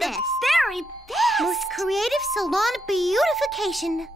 They're the. Very best. Most creative salon beautification.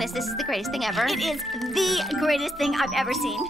Goodness, this is the greatest thing ever. It is the greatest thing I've ever seen.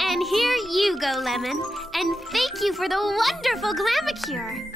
And here you go, Lemon. And thank you for the wonderful Glamicure.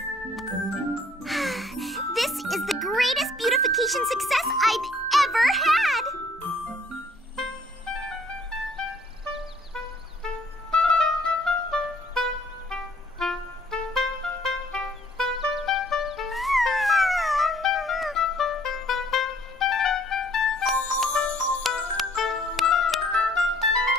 This is the greatest beautification success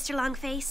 Mr. Longface.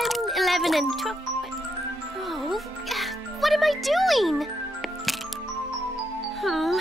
10, 11, and 12. Oh, what am I doing? Hmm,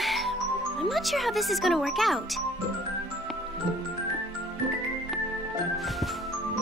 I'm not sure how this is going to work out.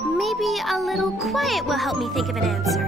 Maybe a little quiet will help me think of an answer.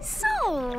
So,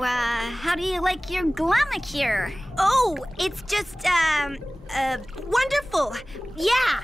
uh, how do you like your Glamacure? Oh, it's just, um, uh, wonderful. Yeah,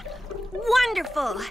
wonderful.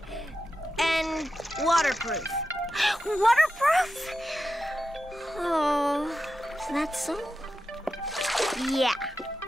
And waterproof. Waterproof? Oh, is that so? Yeah,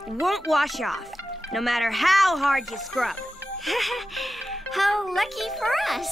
won't wash off, no matter how hard you scrub. How lucky for us.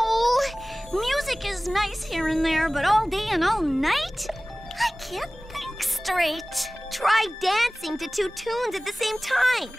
Oh, music is nice here and there, but all day and all night? I can't think straight. Try dancing to two tunes at the same time.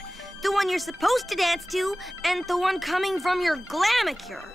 The one you're supposed to dance to, and the one coming from your glamacure.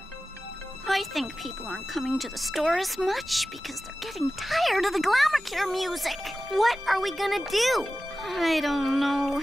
I think people aren't coming to the store as much because they're getting tired of the Glamacure music. What are we gonna do? I don't know.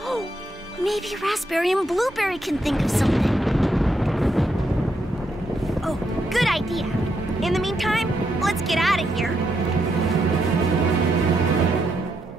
Oh, maybe Raspberry and Blueberry can think of something. Oh, good idea. In the meantime, let's get out of here.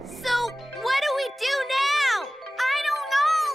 So, what do we do now? I don't know.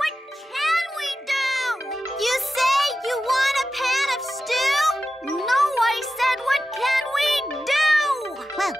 What can we do? You say you want a pan of stew? No, I said, what can we do? Well,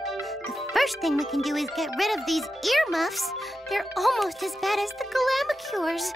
the first thing we can do is get rid of these earmuffs. They're almost as bad as the Glamacures.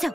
So,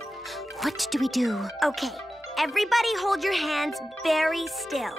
what do we do? Okay, everybody hold your hands very still.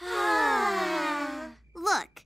Look,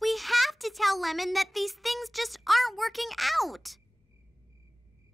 we have to tell Lemon that these things just aren't working out.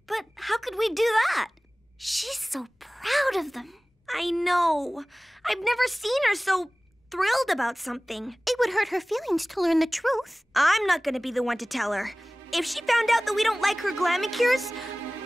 But how could we do that? She's so proud of them. I know. I've never seen her so thrilled about something. Would hurt her feelings to learn the truth. I'm not gonna be the one to tell her. If she found out that we don't like her glamacures,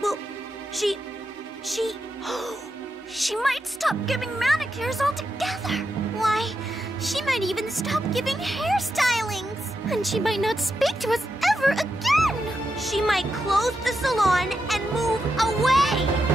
well, she. she. Oh she might stop giving manicures altogether. Why, she might even stop giving hairstylings. And she might not speak to us ever again. she might close the salon and move away.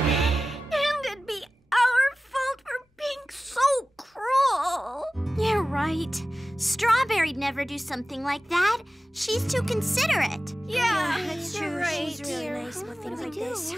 Strawberry'd never do something like that. She's too considerate. Yeah, that's true. right. She's really nice about things like this.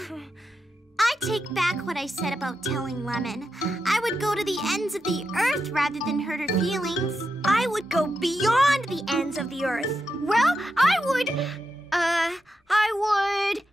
I take back what I said about telling Lemon. I would go to the ends of the earth rather than hurt her feelings. I would go beyond the ends of the earth. Well, I would. Uh, I would.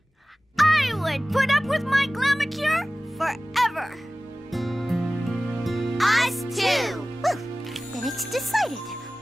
I would put up with my Glamacure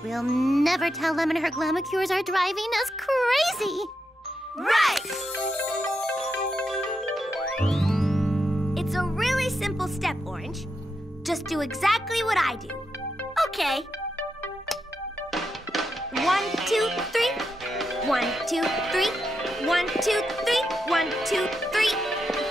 We'll never tell Lemon her Glamacures are driving us crazy. Right! It's a really simple step, Orange. Just do exactly what I do. Okay. One, two, three. One, two, three. One, two, three. One, two, three.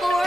Four,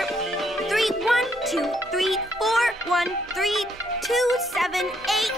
three. One, two, three, four. One, three, two, seven, eight,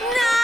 nine.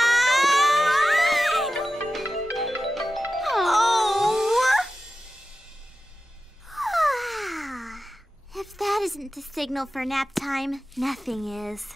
That isn't the signal for nap time, nothing is.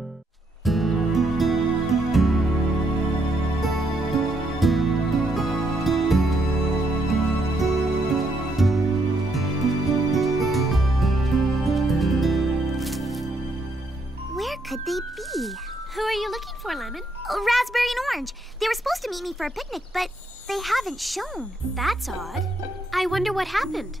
Who are you looking for, Lemon? Oh, Raspberry and Orange. They were supposed to meet me for a picnic, but they haven't shown. That's odd. I wonder what happened.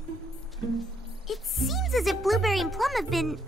It seems as if Blueberry and Plum have been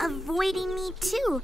avoiding me too.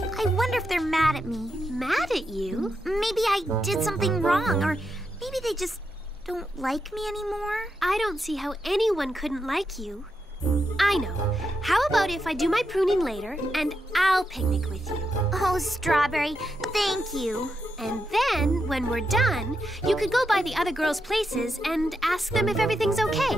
I wonder if they're mad at me. Mad at you? Maybe I did something wrong, or maybe they just don't like me anymore. I don't see how anyone couldn't like you. I know. How about if I do my pruning later and I'll picnic with you? Oh, Strawberry, thank you. And then, when we're done, you could go by the other girls' places and ask them if everything's okay.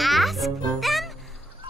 Ask them?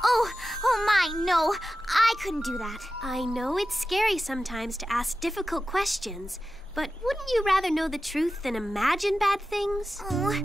Oh, oh my, no. I couldn't do that. I know it's scary sometimes to ask difficult questions, but wouldn't you rather know the truth than imagine bad things? Oh,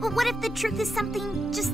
but what if the truth is something just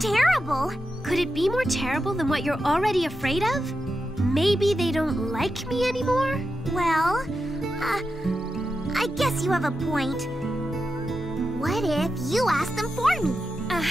terrible? Could it be more terrible than what you're already afraid of? Maybe they don't like me anymore? Well, uh, I guess you have a point. What if you ask them for me? Uh,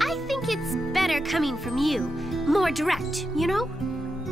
I think it's better coming from you. More direct, you know?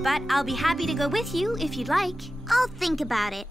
But I'll be happy to go with you if you'd like. I'll think about it.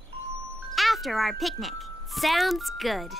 After our picnic. Sounds good.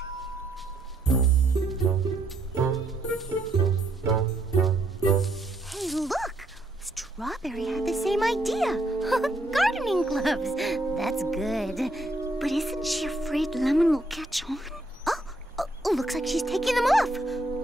Strawberry had the same idea. Gardening gloves. That's good. But isn't she afraid Lemon will catch on? Oh, oh, looks like she's taking them off.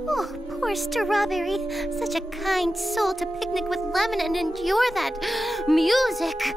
Oh, poor Strawberry. Such a kind soul to picnic with Lemon and endure that music.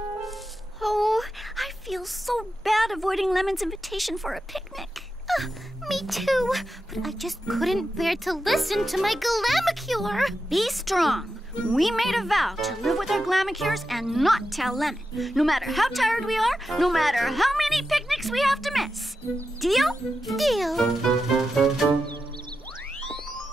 Oh, I feel so bad avoiding Lemon's invitation for a picnic. Uh, me too. But I just couldn't bear to listen to my Glamacure. Be strong. We made a vow to live with our Glamacures and not tell Lemon. No matter how tired we are, no matter how many picnics we have to miss. Deal? Deal.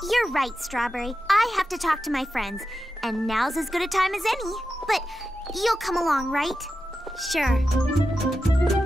You're right, Strawberry. I have to talk to my friends, and now's as good a time as any. But you'll come along, right? Sure.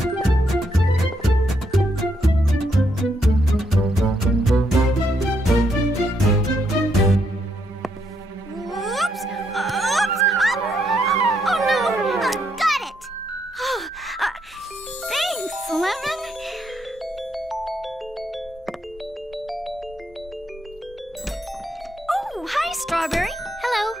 Strawberry. Hello.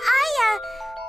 I, uh,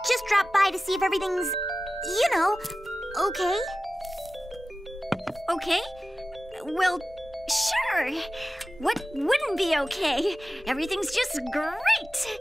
just dropped by to see if everything's, you know, okay. Okay. Well, sure. What wouldn't be okay? Everything's just great.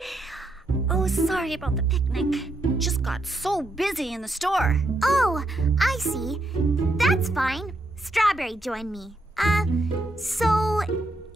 Oh, sorry about the picnic. Just got so busy in the store. Oh, I see. That's fine. Strawberry joined me. Uh, so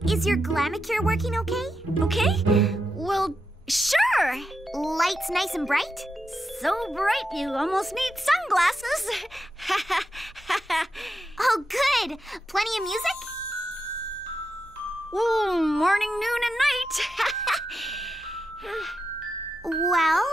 is your Glamacure working okay? Okay? Well, sure. Lights nice and bright? So bright you almost need sunglasses. Oh, good. Plenty of music? Ooh, morning, noon, and night. Well,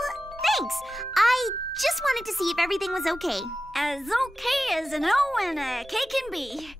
thanks. I just wanted to see if everything was okay. as okay as an O and a K can be.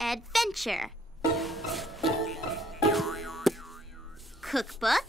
Adventure. Cookbook.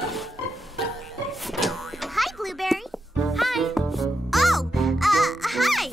Hi, Blueberry. Hi. Oh, uh, hi.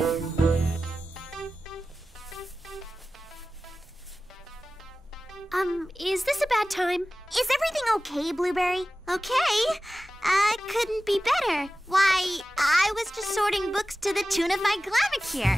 Um, is this a bad time? Is everything okay, Blueberry? Okay. Uh, couldn't be better. Why, I was just sorting books to the tune of my Glamacure.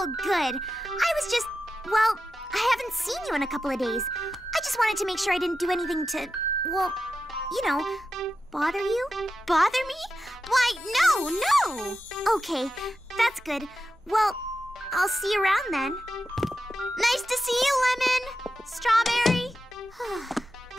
Oh, good. I was just, well, I haven't seen you in a couple of days. I just wanted to make sure I didn't do anything to, well, you know, bother you? Bother me? Why, no, no. Okay, that's good. Well, I'll see you around then. Nice to see you, Lemon. Strawberry.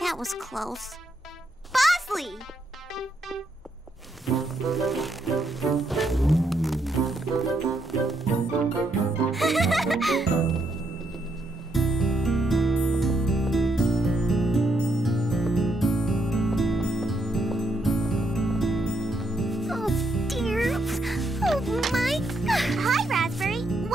that was close. Bosley!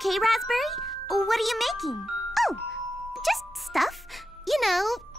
Okay, Raspberry? What are you making? Oh, just stuff. You know.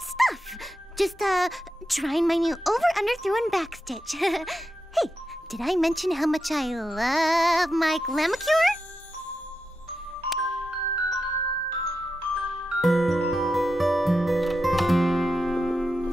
Just, uh, trying my new over, under, through, and back stitch. hey, Did I mention how much I love my Glamacure?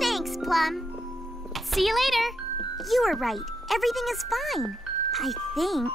Thanks, Plum. See you later. You were right. Everything is fine. I think.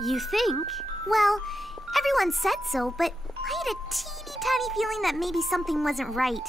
You think? Well, everyone said so, but I had a teeny tiny feeling that maybe something wasn't right.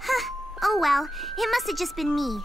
Huh. Oh well, it must have just been me.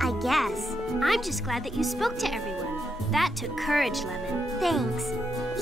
I guess. I'm just glad that you spoke to everyone. That took courage, Lemon. Thanks.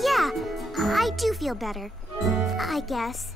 Yeah, I do feel better. I guess.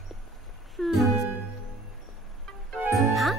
Hmm. Huh?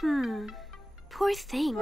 Hmm. Poor things.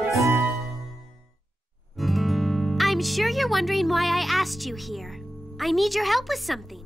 I'm sure you're wondering why I asked you here. I need your help with something.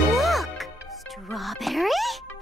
Look! Strawberry?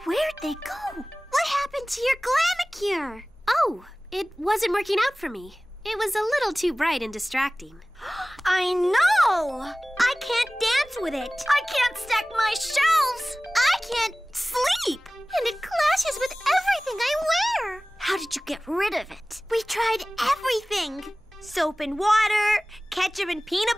Where'd they go? What happened to your Glamacure? Oh, it wasn't working out for me. It was a little too bright and distracting. I know! I can't dance with it. I can't stack my shelves. I can't sleep. And it clashes with everything I wear. How did you get rid of it? We tried everything. Soap and water, ketchup and peanut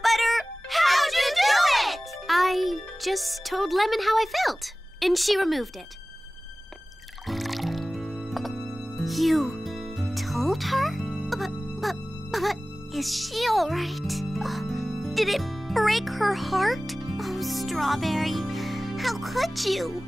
butter. How'd you do it? I just told Lemon how I felt, and she removed it. You told her? But, but, but, is she all right? Did it break her heart? Oh, Strawberry, how could you?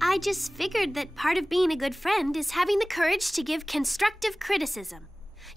I just figured that part of being a good friend is having the courage to give constructive criticism.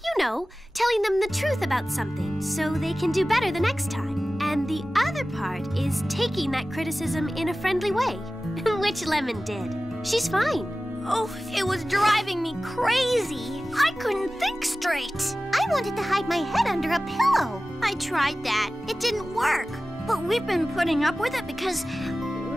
You know, telling them the truth about something so they can do better the next time. And the other part is taking that criticism in a friendly way, which Lemon did. She's fine. Oh, it was driving me crazy. I couldn't think straight. I wanted to hide my head under a pillow. I tried that. It didn't work. But we've been putting up with it because,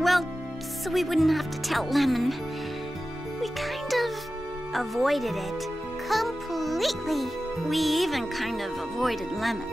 well, so we wouldn't have to tell Lemon. We kind of avoided it. Completely. We even kind of avoided Lemon.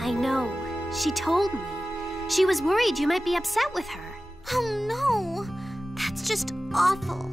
I know. She told me. She was worried you might be upset with her. Oh no, that's just awful.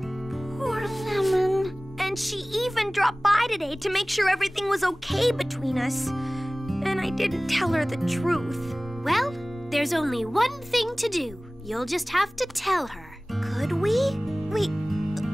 Poor Lemon. And she even dropped by today to make sure everything was okay between us. And I didn't tell her the truth. Well, there's only one thing to do. You'll just have to tell her. Could we? We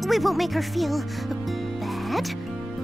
we won't make her feel bad.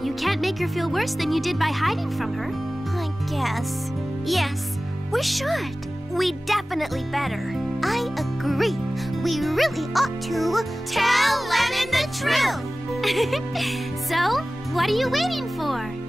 You can't make her feel worse than you did by hiding from her. I guess. Yes, we should. We definitely better. I agree. We really ought to Tell Lemon the truth. so, what are you waiting for?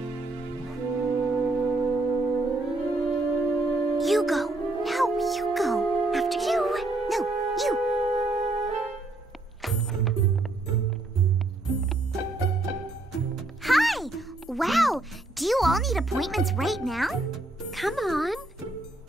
Come on.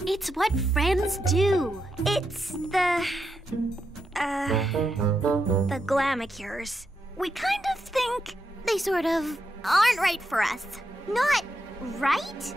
It's what friends do. It's the. Uh. The Glamacures. We kind of think They sort of aren't right for us. not right?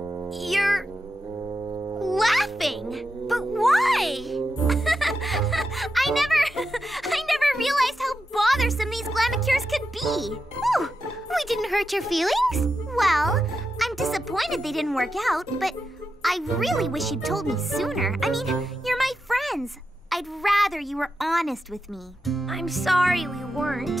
Me. I'm sorry we weren't.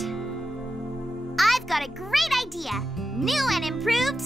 I've got a great idea. New and improved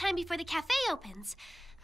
time before the cafe opens.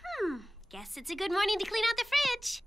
Hmm, guess it's a good morning to clean out the fridge.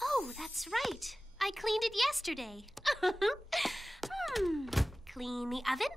Oh, that's right. I cleaned it yesterday. hmm, clean the oven.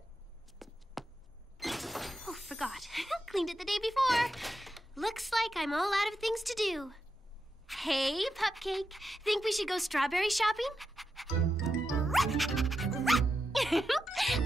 Oh, forgot. Cleaned it the day before. Looks like I'm all out of things to do. Hey, Pupcake. Think we should go strawberry shopping?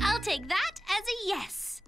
I'll take that as a yes.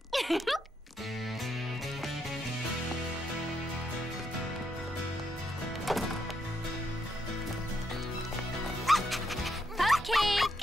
Pupcake!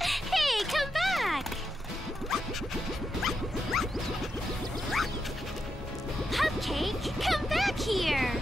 hey, come back! Pupcake, come back here!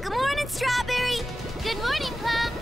Good morning, Strawberry. Good morning, Plum.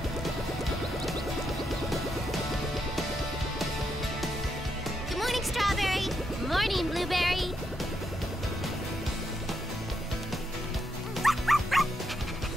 Good morning, Strawberry. Morning, Blueberry.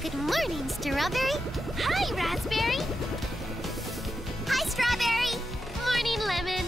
Good morning, Strawberry. Hi, Raspberry. Hi, Strawberry. Morning, Lemon.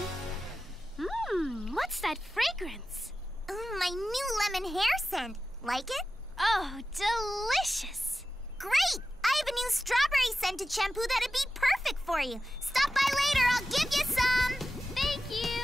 Mmm, what's that fragrance? Mm, my new lemon hair scent. Like it? Oh, delicious. Great! I have a new strawberry scented shampoo that'd be perfect for you. Stop by later, I'll give you some. Thank you.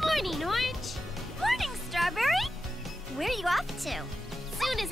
Morning, Orange. Morning, Strawberry. Where are you off to?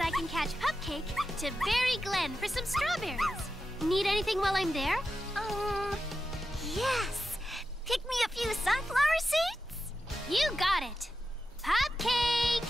I can catch Pupcake to Berry Glen for some strawberries. Need anything while I'm there? Um, yes. Pick me a few sunflower seeds? You got it. Pupcake!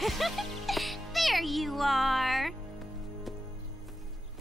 there you are.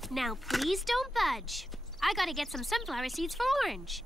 Now, please don't budge. I gotta get some sunflower seeds for Orange.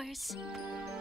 Sunflowers?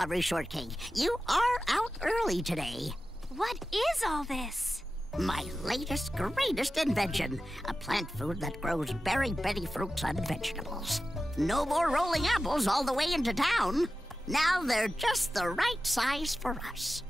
Strawberry Shortcake. You are out early today. What is all this? My latest, greatest invention. A plant food that grows berry bitty fruits and vegetables. No more rolling apples all the way into town. Now they're just the right size for us.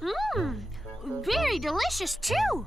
Mmm, very delicious too.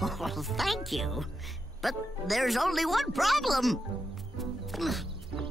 Well, thank you. But there's only one problem.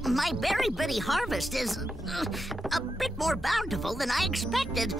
My berry bitty harvest is uh, a bit more bountiful than I expected.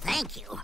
Thank you.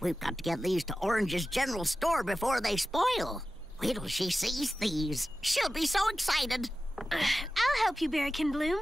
We've got to get these to Orange's general store before they spoil. Wait till she sees these. She'll be so excited. I'll help you, Berrykin Bloom.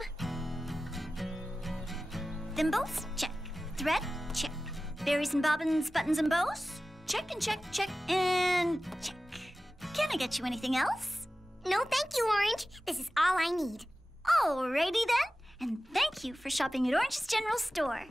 Thimbles? Check. Thread? Check. Berries and bobbins, buttons and bows? Check and check, check, and check. Can I get you anything else? No, thank you, Orange. This is all I need. Alrighty then. And thank you for shopping at Orange's General Store.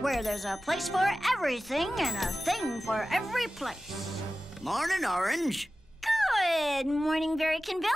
Where there's a place for everything and a thing for every place. Morning, Orange. Good morning, Berrykin Bill.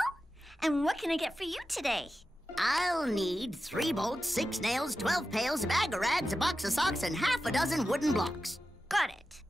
And what can I get for you today? I'll need three bolts, six nails, twelve pails, a bag of rags, a box of socks, and half a dozen wooden blocks. Got it.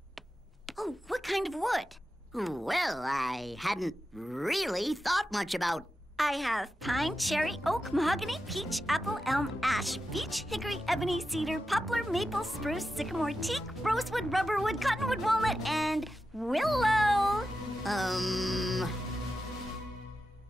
Oh, what kind of wood? Well, I hadn't really thought much about. I have pine, cherry, oak, mahogany, peach, apple, elm, ash, beech, hickory, ebony, cedar, poplar, maple, spruce, sycamore, teak, rosewood, rubberwood, cottonwood, walnut, and willow. Um.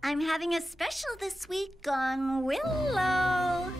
I'm having a special this week on willow.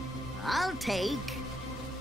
I'll take.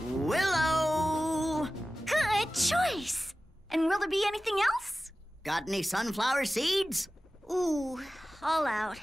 Willow! Good choice. And will there be anything else? Got any sunflower seeds? Ooh, all out.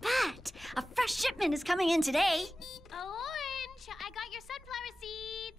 But a fresh shipment is coming in today. Orange, I got your sunflower seeds.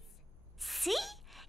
See?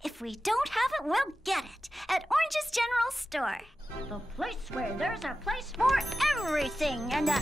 If we don't have it, we'll get it at Orange's General Store. The place where there's a place for everything and a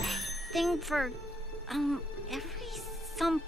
thing for, um, every some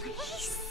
place.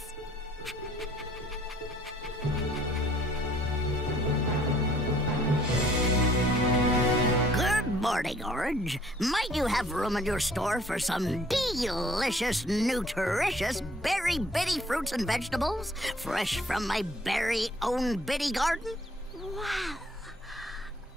Morning, Orange. Might you have room in your store for some delicious, nutritious berry bitty fruits and vegetables, fresh from my berry own bitty garden? Wow.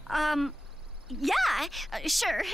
Um, yeah, uh, sure.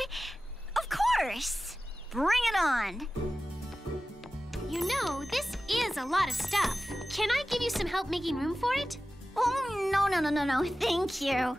Of course. Bring it on. You know, this is a lot of stuff. Can I give you some help making room for it? Oh, no, no, no, no, no. Thank you.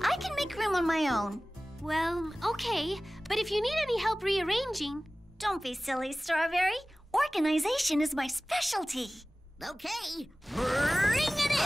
I can make room on my own. Well, okay, but if you need any help rearranging, Don't be silly, Strawberry. Organization is my specialty. Okay, bring it in!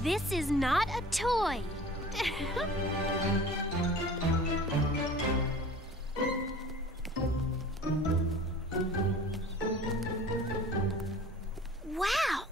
this is not a toy. Wow.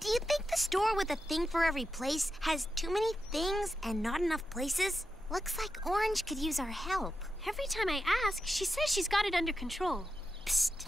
Do you think the store with a thing for every place has too many things and not enough places? Looks like Orange could use our help. Every time I ask, she says she's got it under control. Psst.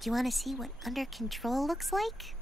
Do you want to see what under control looks like?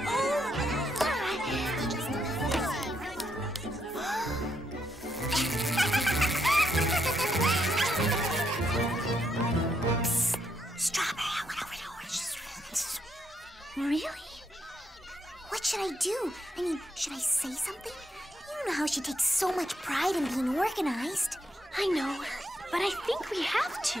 She takes so much pride in being organized. I know, but I think we have to.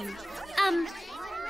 Um,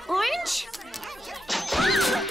Orange?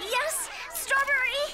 Yes, Strawberry.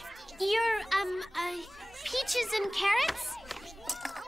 You're, um, uh, peaches and carrots?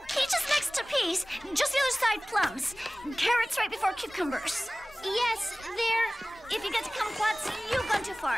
Peaches next to peas. Just the other side plums. Carrots right before cucumbers. Yes, they're. If you get to kumquats, you've gone too far.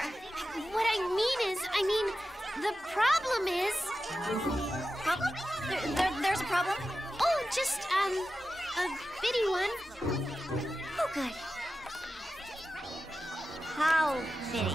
What I mean is, I mean, the problem is. Problem? There, there, there's a problem? Oh, just, um, a bitty one. Oh, good. How bitty?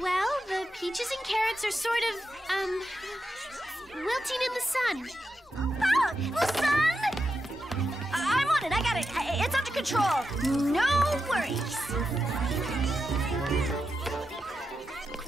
Well, the peaches and carrots are sort of, um, wilting in the sun. Oh, the sun! I- I'm on it. I got it. It's under control. No worries.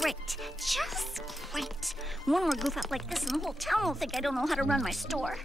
Great. Just great. One more goof up like this, and the whole town will think I don't know how to run my store.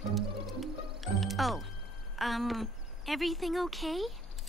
Oh, um, Everything okay?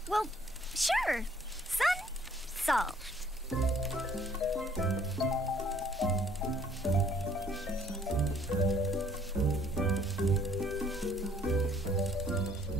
well, sure. Sun, solved.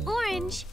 Orange,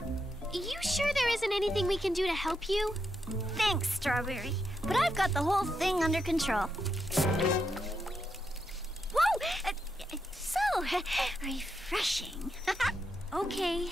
you sure there isn't anything we can do to help you? Thanks, Strawberry. But I've got the whole thing under control. Whoa! Uh, so refreshing. Okay,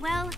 well,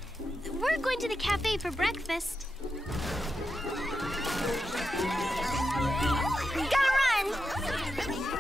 we're going to the cafe for breakfast. Gotta run!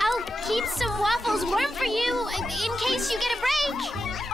I'll keep some waffles warm for you in case you get a break.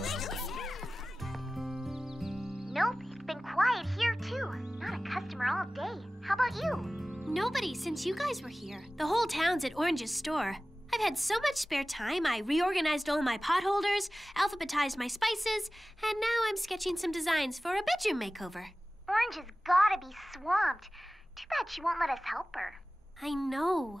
You guys were here. The whole town's at Orange's store. I've had so much spare time, I reorganized all my potholders, alphabetized my spices, and now I'm sketching some designs for a bedroom makeover. Orange has gotta be swamped. Too bad she won't let us help her. I know.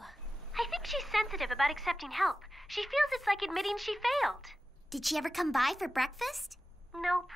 I think she's sensitive about accepting help. She feels it's like admitting she failed. Did she ever come by for breakfast? Nope.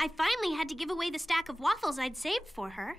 I finally had to give away the stack of waffles I'd saved for her.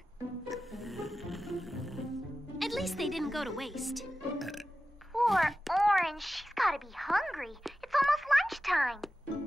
At least they didn't go to waste. Poor Orange. She's gotta be hungry. It's almost lunchtime.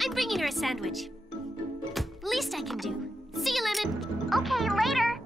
I'm bringing her a sandwich. Least I can do. See you, Lemon. Okay, later.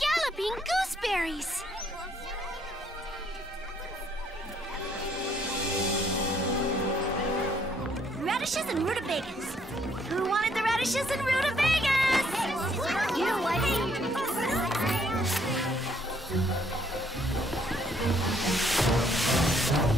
Galloping gooseberries! Radishes and rutabagas. Who wanted the radishes and rutabagas? You, I think. Thank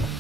you.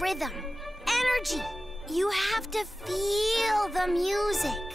Rhythm, energy. You have to feel the music.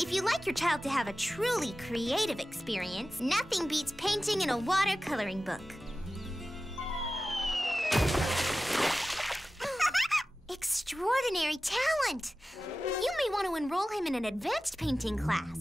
If you like your child to have a truly creative experience, nothing beats painting in a watercoloring book. Extraordinary talent! You may want to enroll him in an advanced painting class.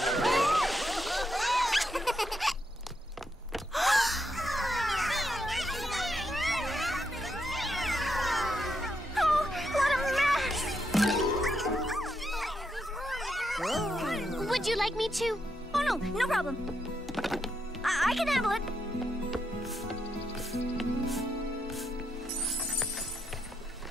me to... Oh, no, no problem. I, I can handle it.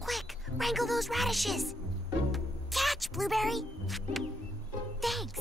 Quick, wrangle those radishes. Catch, Blueberry. Thanks.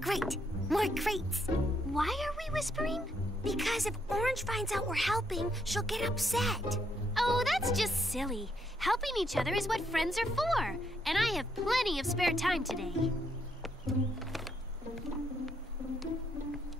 Great, more crates. Why are we whispering? Because if Orange finds out we're helping, she'll get upset. Oh, that's just silly. Helping each other is what friends are for. And I have plenty of spare time today.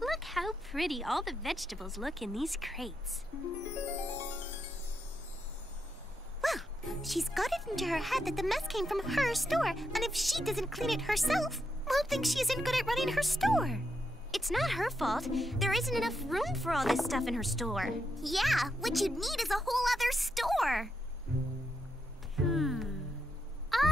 Look how pretty all the vegetables look in these crates. Well, she's got it into her head that the mess came from her store, and if she doesn't clean it herself, we'll think she isn't good at running her store. It's not her fault. There isn't enough room for all this stuff in her store. Yeah, what you'd need is a whole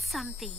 something.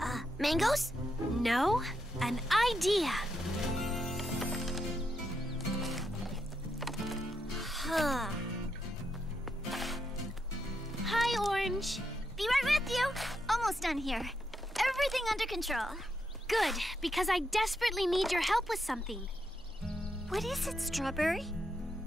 Uh, mangoes? No, an idea. Huh. Hi, Orange. Be right with you. Almost done here. Everything under control. Good, because I desperately need your help with something. What is it, Strawberry?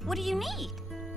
What do you need?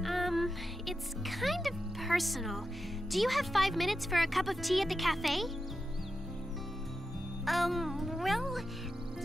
Um, it's kind of personal. Do you have five minutes for a cup of tea at the cafe? Um, well,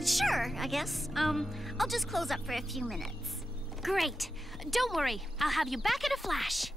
sure, I guess. Um, I'll just close up for a few minutes. Great. Don't worry, I'll have you back in a flash.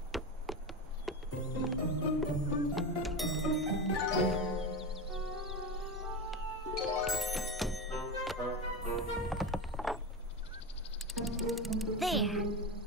There.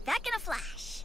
Back in a flash.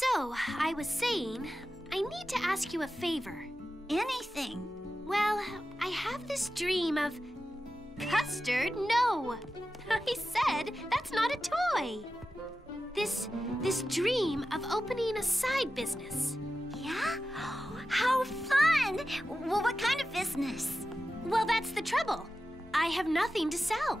Sell.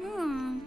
Hmm.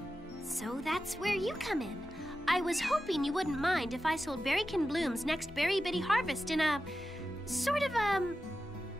So that's where you come in. I was hoping you wouldn't mind if I sold Berrykin Bloom's next Berry Bitty harvest in a sort of a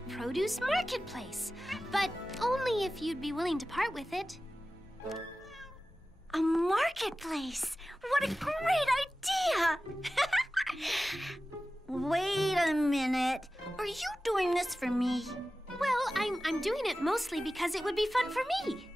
produce marketplace, but only if you'd be willing to part with it. A marketplace. What a great idea! Wait a minute. Are you doing this for me? Well, I'm I'm doing it mostly because it would be fun for me.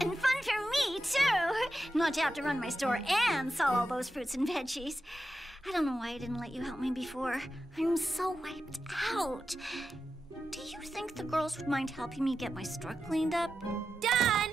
And fun for me, too. Not to have to run my store and sell all those fruits and veggies. I don't know why I didn't let you help me before. I'm so wiped out. Do you think the girls would mind helping me get my store cleaned up? Done.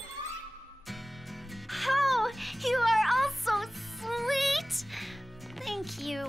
Oh, you are all so sweet. Thank you.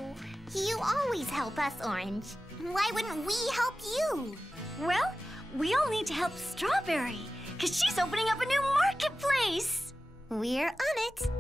You always help us, Orange. Why wouldn't we help you? Well, we all need to help Strawberry, because she's opening up a new marketplace. We're on it.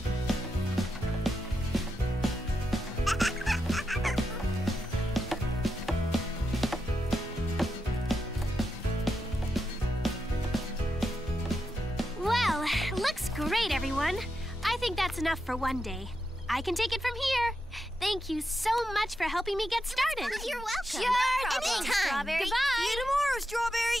Well, looks great, everyone. I think that's enough for one day. I can take it from here. Thank you so much for helping me get started. You're welcome. Sure, no anytime. Strawberry. Goodbye. See you tomorrow, Strawberry.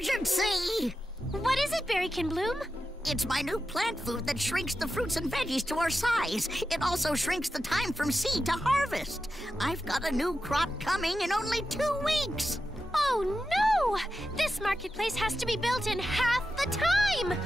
Emergency! What is it, Berrykin Bloom? It's my new plant food that shrinks the fruits and veggies to our size. It also shrinks the time from seed to harvest. I've got a new crop coming in only two weeks. Oh no! This marketplace has to be built in half the time!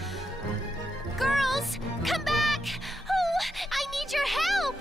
Girls, come back! your help!